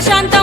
llanto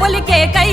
పొలికే కై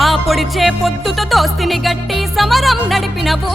ఆ పొడిచే పొద్దుతో దోస్తిని గట్టి సమరం నడిపినవు.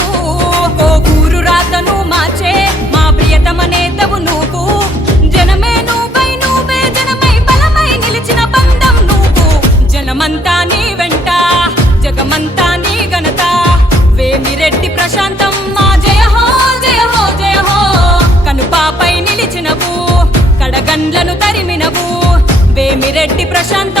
రెడ్డి ప్రశాంత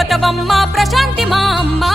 దేవతవమ్మ ప్రశాంతి మా అమ్మా.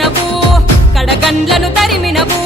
చేసినవు కడగండ్లను తరిమినవు.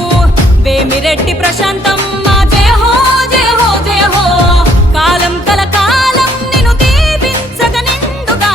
వేమిరెట్టి ప్రశాంతం మా జయహో జయహో జయహో కాలం కల కాలం నిన్ను దీపించగ నిండుగా.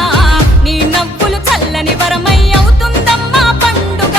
నీ నవ్వులు చల్లని వరమై అవుతుందమ్మా పండుగ.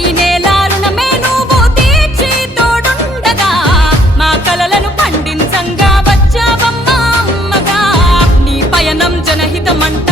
ఈ నేల రుణమే నువ్వు తీర్చి తోడుండగా. మా కలలను పండించంగా వచ్చావమ్మా అమ్మగా. నీ పయనం జనహితమంట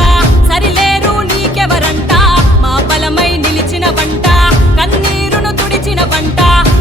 వంట.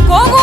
కోగు